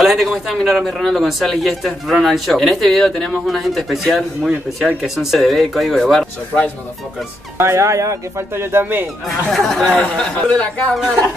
Hola gente, ¿cómo están? Mi nombre es Ronaldo González y este es Ronald Show. En este video tenemos una gente especial, muy especial, que es un CDB, código de barra. Surprise, motherfuckers. Ay, ay, ay, que falta yo también. de la cámara.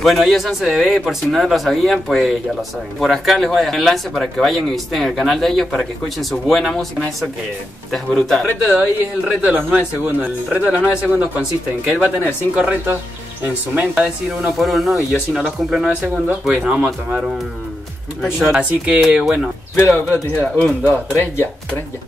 Bueno, ellos son CDB, por si no lo sabían, pues ya lo saben. Por acá les voy a dejar enlace para que vayan y visiten el canal de ellos para que escuchen su buena música. Eso que es brutal. El reto de hoy es el reto de los 9 segundos. El reto de los 9 segundos consiste en que él va a tener 5 retos en su mente. Va a decir uno por uno y yo si no los cumplo en 9 segundos, pues nos vamos a tomar un, un shot. Así que bueno, pero, pero te dijera, 1, 2, 3, ya, 3, ya.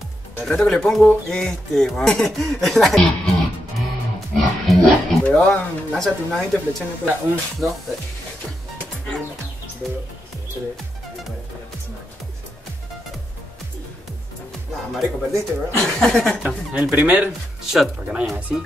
El reto que le pongo es este, weón. Weón, lánzate unas 20 flexiones. pues. 1, 2, 3. Uno, dos, tres. Nah, marico, perdiste, weón. El primer shot, porque no hay así.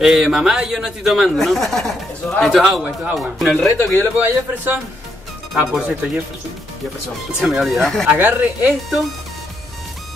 Eh, mamá, yo no estoy tomando, ¿no? Esto es agua, esto es agua. Bueno, el reto que yo le pongo a Jefferson. Ah, por cierto, Jefferson. Jefferson. Se me olvidado. Agarre esto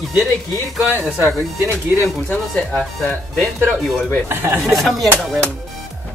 y tiene que ir con, o sea, tiene que ir impulsándose hasta dentro y volver. Esa mierda, weón.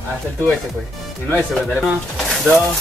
Hasta el tubo ese, pues. En 9 segundos. 1, 2,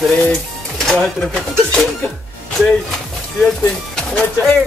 3, 4, 5, 6, 7, 8. ¡Eh!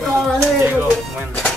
Llegó, bueno.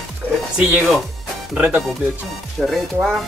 Sí llegó. Reto cumplido. Ese reto va.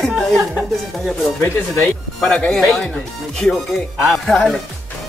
Sentadilla, 20 sentadillas, pero Vete, se te ahí. para caer la 20. vaina. Me equivoqué. Ah, Dale.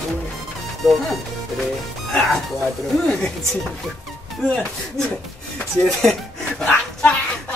1, 2, 3, 4, 5, 7.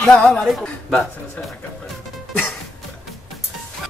No, marico. Va.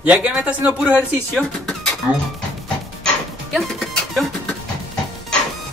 Ya que me está haciendo puro ejercicio, ya.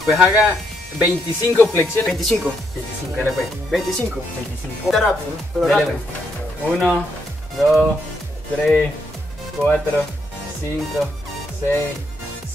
Pues haga 25 flexiones. 25. 25, dale pues. 25. 25. Está rápido, ¿no? pero Dale rápido. pues. 1, 2, 3, 4, 5, 6,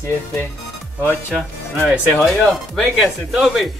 7, 8, 9. Se jodió. Venga, se tome.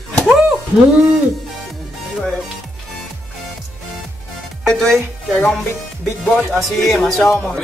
Esto es que haga un big, big bot así demasiado más.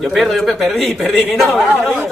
Yo pierdo, yo pe- perdí, perdí, que no, que no.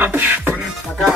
Acá.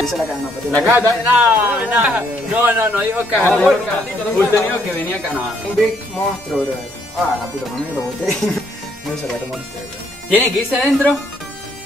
Dice la cadena, La caja, no, no, no, no, no dijo caja. caja. Usted dijo que venía acá, no. Un big monstruo, bro. Ah, la puta, mí lo boté. No se va a tomar usted, bro. Tiene que irse adentro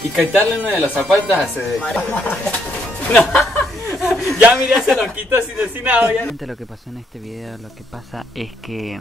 y quitarle uno de los zapatos a ese. No. ya miré, se lo quito sin decir nada. Ya. Lo que pasó en este video, lo que pasa es que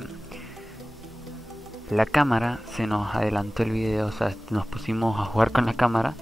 la cámara se nos adelantó el video, o sea, nos pusimos a jugar con la cámara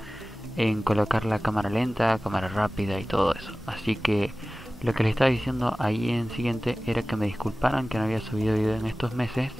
en colocar la cámara lenta, cámara rápida y todo eso. Así que lo que les estaba diciendo ahí en siguiente era que me disculparan que no había subido video en estos meses,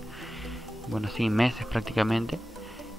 bueno, sí, meses prácticamente,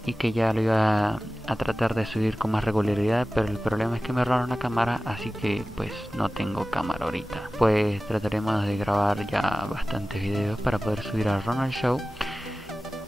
y que ya lo iba a tratar de subir con más regularidad, pero el problema es que me robaron la cámara, así que pues no tengo cámara ahorita. Pues trataremos de grabar ya bastantes videos para poder subir a Ronald Show.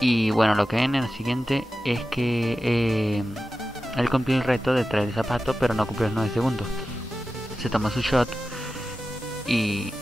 Y bueno, lo que viene en el siguiente es que eh, él cumplió el reto de traer el zapato, pero no cumplió los 9 segundos. Se tomó su shot y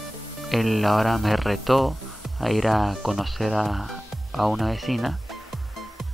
él ahora me retó a ir a conocer a, a una vecina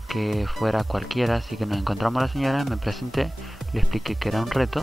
que fuera cualquiera, así que nos encontramos la señora, me presenté, le expliqué que era un reto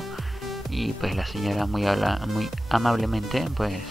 y pues la señora muy habla, muy amablemente pues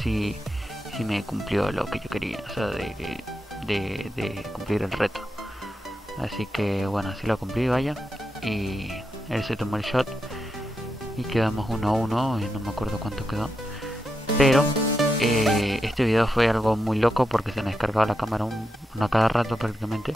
sí, sí me cumplió lo que yo quería, o sea de, de, cumplir el reto. Así que bueno, así lo cumplí, vaya. Y él se tomó el shot y quedamos uno a uno, y no me acuerdo cuánto quedó. Pero eh, este video fue algo muy loco porque se me descargaba la cámara un, uno a cada rato prácticamente.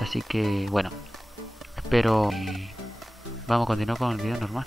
Así que bueno, espero vamos a continuar con el video normal.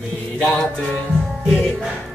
Mírate.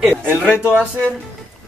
El reto va a ser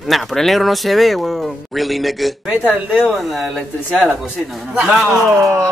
Nah, pero el negro no se ve, weón. Really, nigga? meta el dedo en la electricidad de la cocina. ¿no? Ah,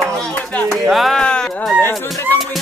Es un reto muy.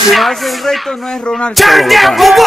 Si no hace el reto, no es Ronald no, grande, marico.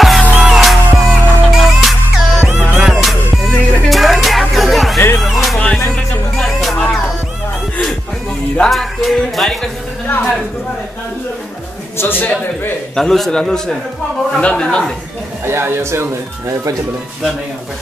Es un reto muy largo. Son CNP. Las luces, las luces. ¿En dónde? ¿En dónde? Allá, yo sé dónde. Ahí, péchatelo. ¿Dónde? Dígame, pues.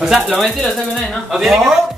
O sea, lo metí y lo saco una ¿no? ¿O tiene que.?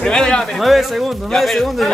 Primero ya, 9 segundos, 9 segundos.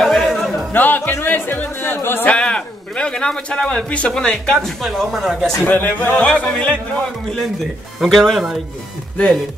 No, que 9 segundos, no, 12. Ya, ya. Primero que nada, vamos a echar agua en el piso, pone descanso y pone las dos manos aquí así. Juega con mi lente, juega con mi lente. No vea, marico. Dele.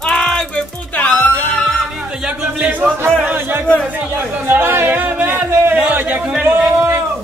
¡Ay, güey, puta! Ya, ya, listo, ya cumplí. No, ya cumplí, ya cumplí. No, ya cumplí.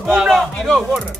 Uno y dos, borra.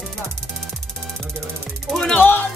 Uno.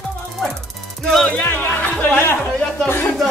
No, ya, ya, listo, ya. Ya está listo,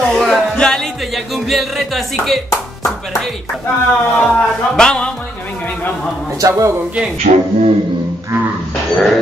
Ya, listo, ya cumplí el reto, así que. Super heavy. Vamos, vamos, venga, venga, venga, vamos, vamos. ¿Echa huevo con quién?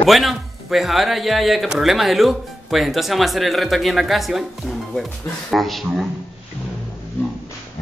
Bueno, pues ahora ya, ya que problemas de luz, pues entonces vamos a hacer el reto aquí en la casa, Iván. No, no, huevo.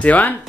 Se van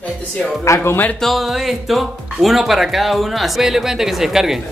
Este a comer todo esto, uno para cada uno. Así cuenta que se descargue.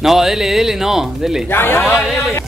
No, dele, dele, no, dele. Ya, ya, No, ya, dele.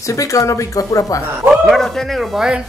¿Si pica o no pica? Es pura paz. Bueno, usted es negro, para ver.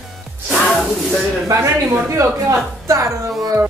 Va no es ni mordido, qué bastardo, weón.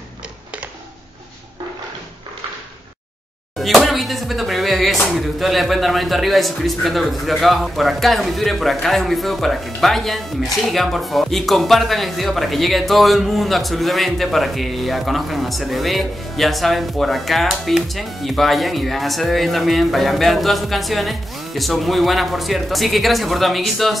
Y bueno, amiguitos, ese fue tu primer video de Si te gustó, le pueden dar manito arriba y suscribirse picando el acá abajo. Por acá dejo mi Twitter, por acá dejo mi Facebook para que vayan y me sigan, por favor. Y compartan este video para que llegue a todo el mundo, absolutamente, para que ya conozcan a CDB. Ya saben, por acá pinchen y vayan y vean a CDB también. Vayan, vean todas sus canciones, que son muy buenas, por cierto. Así que gracias por todo, amiguitos.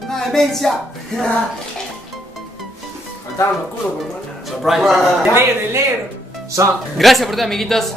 Una demencia. Faltaron los culos, por Surprise. El negro, el negro. Gracias por todo, amiguitos.